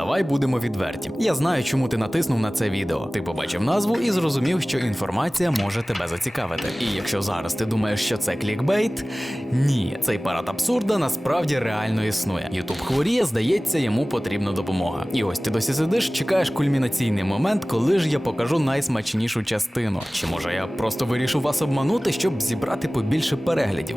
давай будемо відверті. Я знаю, чому ти натиснув на це відео. Ти побачив назву і зрозумів, що інформація може тебе зацікавити. І якщо зараз ти думаєш, що це клікбейт, ні, цей парад абсурда насправді реально існує. Ютуб хворіє, здається, йому потрібна допомога. І ось ти досі сидиш, чекаєш кульмінаційний момент, коли ж я покажу найсмачнішу частину. Чи може я просто вирішу вас обманути, щоб зібрати побільше переглядів?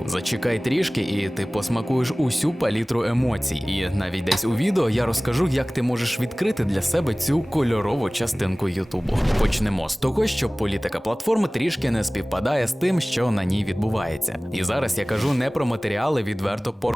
Зачекай трішки, і ти посмакуєш усю палітру емоцій. І навіть десь у відео я розкажу, як ти можеш відкрити для себе цю кольорову частинку Ютубу. Почнемо з того, що політика платформи трішки не співпадає з тим, що на ній відбувається. І зараз я кажу не про матеріали відверто пор.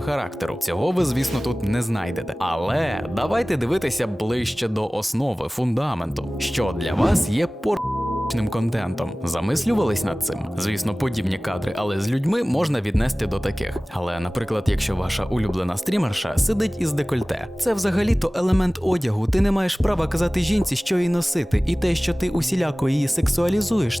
Характеру цього ви, звісно, тут не знайдете. Але давайте дивитися ближче до основи фундаменту, що для вас є пор. Контентом замислювались над цим. Звісно, подібні кадри, але з людьми можна віднести до таких. Але, наприклад, якщо ваша улюблена стрімерша сидить із декольте, це взагалі-то елемент одягу. Ти не маєш права казати жінці, що їй носити, і те, що ти усіляко її сексуалізуєш,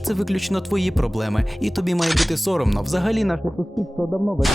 це виключно твої проблеми, і тобі має бути соромно. Взагалі наше суспільство давно без.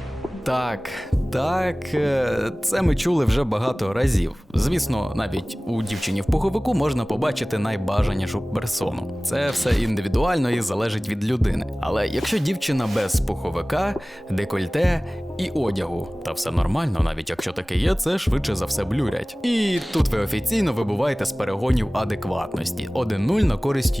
Так, так, е, це ми чули вже багато разів. Звісно, навіть у дівчині в пуховику можна побачити найбажанішу персону. Це все індивідуально і залежить від людини. Але якщо дівчина без пуховика, декольте і одягу, та все нормально, навіть якщо таке є, це швидше за все блюрять. І тут ви офіційно вибуваєте з перегонів адекватності 1-0 на користь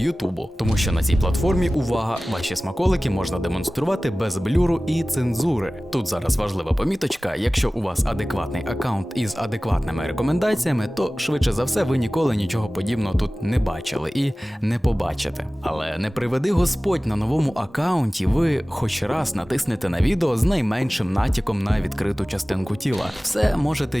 Ютубу, тому що на цій платформі увага, ваші смаколики можна демонструвати без блюру і цензури. Тут зараз важлива поміточка: якщо у вас адекватний аккаунт із адекватними рекомендаціями, то швидше за все ви ніколи нічого подібного тут не бачили і не побачите. Але не приведи Господь на новому аккаунті, ви хоч раз натиснете на відео з найменшим натяком на відкриту частинку тіла. Все можете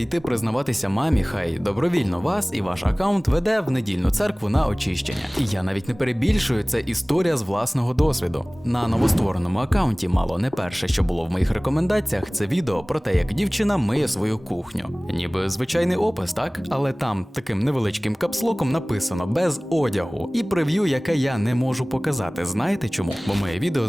йти признаватися мамі, хай добровільно вас і ваш аккаунт веде в недільну церкву на очищення. І я навіть не перебільшую, це історія з власного досвіду. На новоствореному аккаунті мало не перше, що було в моїх рекомендаціях, це відео про те, як дівчина миє свою кухню. Ніби звичайний опис, так? Але там таким невеличким капслоком написано без одягу і прев'ю, яке я не можу показати. Знаєте чому? Бо моє відео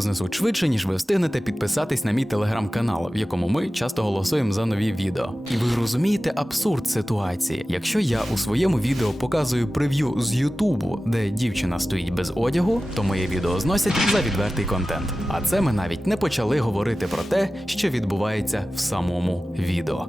знесуть швидше, ніж ви встигнете підписатись на мій телеграм-канал, якому ми часто голосуємо за нові відео. І ви розумієте абсурд ситуації. Якщо я у своєму відео показую прев'ю з Ютубу, де дівчина стоїть без одягу, то моє відео зносять за відвертий контент. А це ми навіть не почали говорити про те, що відбувається в самому відео.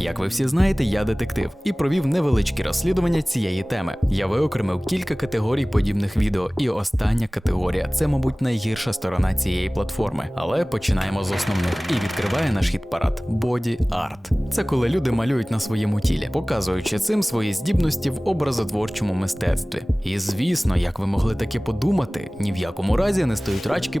Як ви всі знаєте, я детектив і провів невеличкі розслідування цієї теми. Я виокремив кілька категорій подібних відео, і остання категорія це, мабуть, найгірша сторона цієї платформи. Але починаємо з основних і відкриває наш хіт парад боді арт. Це коли люди малюють на своєму тілі, показуючи цим свої здібності в образотворчому мистецтві. І звісно, як ви могли таке подумати, ні в якому разі не стоють рачки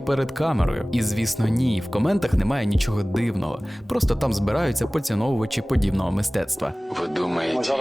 перед камерою. І звісно, ні, в коментах немає нічого дивного. Просто там збираються поціновувачі подібного мистецтва. Вы думаете,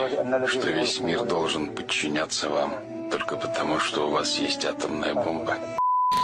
что весь мир должен подчиняться вам только потому, что у вас есть атомная бомба?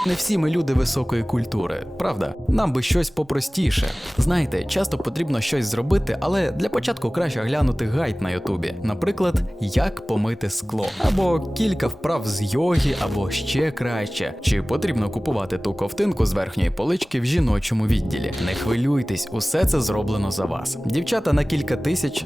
Не всі ми люди високої культури, правда? Нам би щось попростіше. Знаєте, часто потрібно щось зробити, але для початку краще глянути гайд на Ютубі. Наприклад, як помити скло, або кілька вправ з йоги, або ще краще. Чи потрібно купувати ту ковтинку з верхньої полички в жіночому відділі? Не хвилюйтесь, усе це зроблено за вас. Дівчата на кілька тисяч.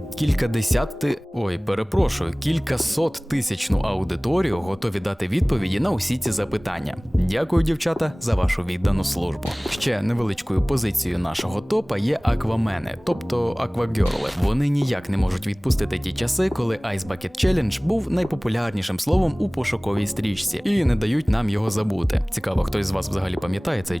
Кілька десяти, ой, перепрошую, кількасот тисячну аудиторію готові дати відповіді на усі ці запитання. Дякую, дівчата, за вашу віддану службу. Ще невеличкою позицією нашого топа є аквамени, тобто аквагерли. Вони ніяк не можуть відпустити ті часи, коли Ice Bucket Challenge був найпопулярнішим словом у пошуковій стрічці, і не дають нам його забути. Цікаво, хтось з вас взагалі пам'ятає цей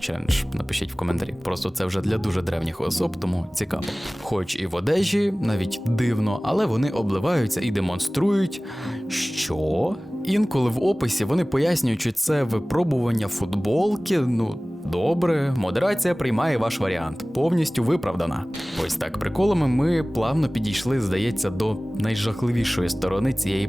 челендж? Напишіть в коментарі. Просто це вже для дуже древніх особ, тому цікаво. Хоч і в одежі, навіть дивно, але вони обливаються і демонструють, що інколи в описі вони пояснюють, що це випробування футболки. Ну добре, модерація приймає ваш варіант, повністю виправдана. Ось так приколами ми плавно підійшли, здається, до найжахливішої сторони цієї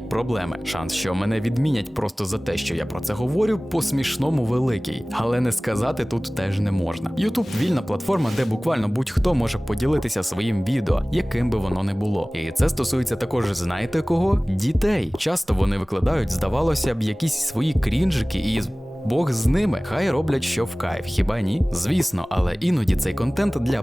проблеми. Шанс, що мене відмінять просто за те, що я про це говорю, по смішному великий, але не сказати тут теж не можна. Ютуб вільна платформа, де буквально будь-хто може поділитися своїм відео, яким би воно не було. І це стосується також, знаєте кого? Дітей. Часто вони викладають, здавалося б, якісь свої крінжики і Бог з ними, хай роблять що в кайф, хіба ні? Звісно, але іноді цей контент для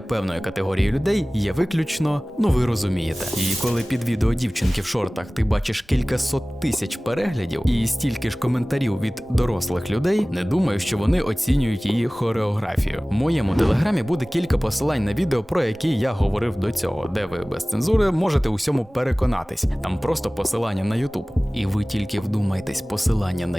певної категорії людей є виключно, ну ви розумієте. І коли під відео дівчинки в шортах ти бачиш кількасот тисяч переглядів і стільки ж коментарів від дорослих людей, не думаю, що вони оцінюють її хореографію. В моєму телеграмі буде кілька посилань на відео, про які я говорив до цього, де ви без цензури можете усьому переконатись. Там просто посилання на YouTube. І ви тільки вдумайтесь, посилання на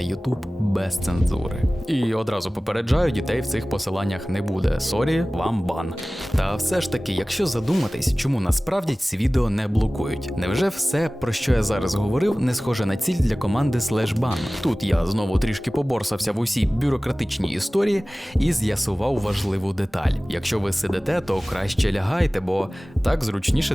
YouTube без цензури. І одразу попереджаю, дітей в цих посиланнях не буде. Сорі, вам бан. Та все ж таки, якщо задуматись, чому насправді ці відео не блокують? Невже все, про що я зараз говорив, не схоже на ціль для команди SlashBan? Тут я знову трішки поборсався в усій бюрократичній історії і з'ясував важливу деталь. Якщо ви сидите, то краще лягайте, бо так зручніше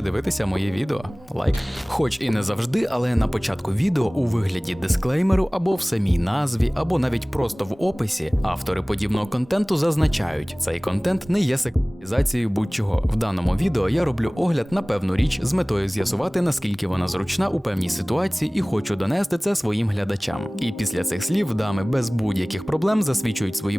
дивитися моє відео. Лайк. Хоч і не завжди, але на початку відео у вигляді дисклеймеру або в самій назві, або навіть просто в описі. Автори подібного контенту зазначають, цей контент не є сексуалізацією будь-чого. В даному відео я роблю огляд на певну річ з метою з'ясувати, наскільки вона зручна у певній ситуації, і хочу донести це своїм глядачам. І після цих слів дами без будь-яких проблем засвічують свої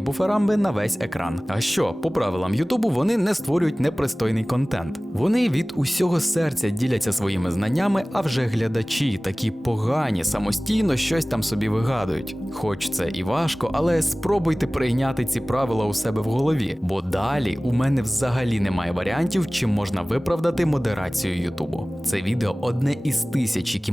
буферамби на весь екран. А що, по правилам Ютубу вони не створюють непристойний контент. Вони від усього серця діляться своїми знаннями, а вже глядачі такі погані, самостійно щось там собі вигадують. Хоч це і важко, але спробуйте прийняти ці правила у себе в голові, бо далі у мене взагалі немає варіантів, чим можна виправдати модерацію Ютубу. Це відео одне із тисяч, які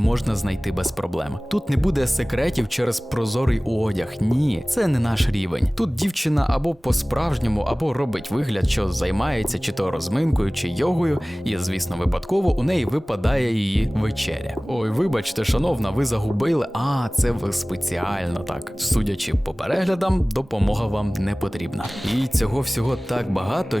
можна знайти без проблем. Тут не буде секретів через прозорий одяг. Ні, це не наш рівень. Тут дівчина або по-справжньому, або робить вигляд, що займається чи то розминкою, чи йогою, і звісно, випадково у неї випадає її вечеря. Ой, вибачте, шановна, ви загубили. А, це ви спеціально так. Судячи по переглядам, допомога вам не потрібна. І цього всього так багато,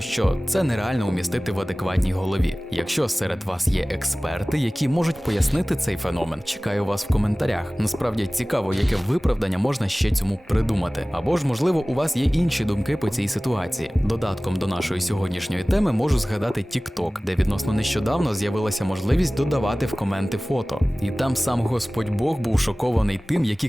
що це нереально умістити в адекватній голові. Якщо серед вас є експерти, які можуть пояснити цей феномен, чекаю вас в коментарях. Насправді цікаво, яке виправдання можна ще цьому придумати. Або ж, можливо, у вас є інші думки по цій ситуації. Додатком до нашої сьогоднішньої теми можу згадати TikTok, де відносно нещодавно з'явилася можливість додавати в коменти фото. І там сам Господь Бог був шокований тим, які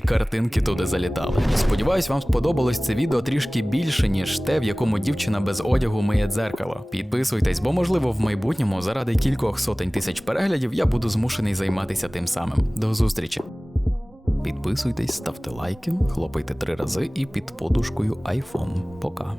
картинки туди залітали. Сподіваюсь, вам сподобалось це відео трішки більше, ніж те, в якому дівчина без одягу миє дзеркало. Підписуйтесь, бо можливо в майбутньому заради кількох сотень тисяч переглядів я буду змушений займатися тим самим. До зустрічі! Підписуйтесь, ставте лайки, хлопайте три рази і під подушкою iPhone. Пока.